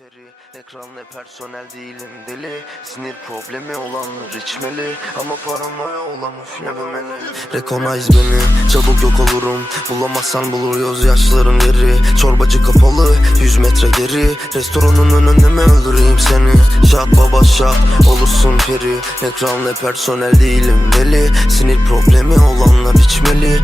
feri Ekran ne personel değilim deli. Sinir problemi olanlar içmeli Ama paranoya olan üflememeli Recognize beni çabuk yok olurum. Bulamazsan bulur yaşların yeri. Çorbacı kapalı 100 metre geri. Restoranın önünde mi öldüreyim seni. Şat baba şat olursun peri. Ekran ne personel değilim deli. Sinir problemi olanlar içmeli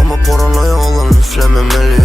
Ama paranoya olan üflememeli.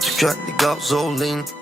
Tükenli gazolin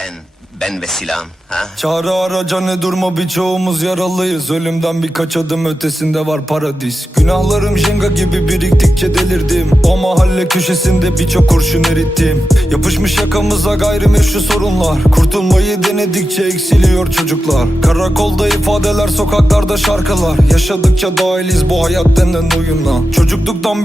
Sen, ben ve silahım ha? Çağrı araca ne durma birçoğumuz yaralıyız. Ölümden birkaç adım ötesinde var paradis. Günahlarım jenga gibi biriktikçe delirdim. O mahalle köşesinde birçok kurşun erittim. Yapışmış yakamıza gayrimeşru sorunlar. Kurtulmayı denedikçe eksiliyor çocuklar. Karakolda ifadeler sokaklarda şarkılar. Yaşadıkça dahiliz bu hayat denen oyuna Çocukluktan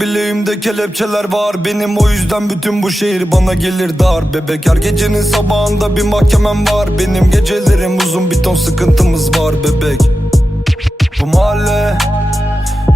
bileğimde kelepçeler var. Benim o yüzden bütün bu şehir bana gelir dar. Bebek her gecenin sabahında bir mahkemem var Benim gecelerim uzun. Bir ton sıkıntımız var bebek. Bu mahalle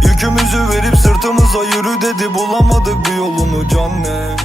Yükümüzü verip sırtımıza yürü dedi. Bulamadık bir yolunu canne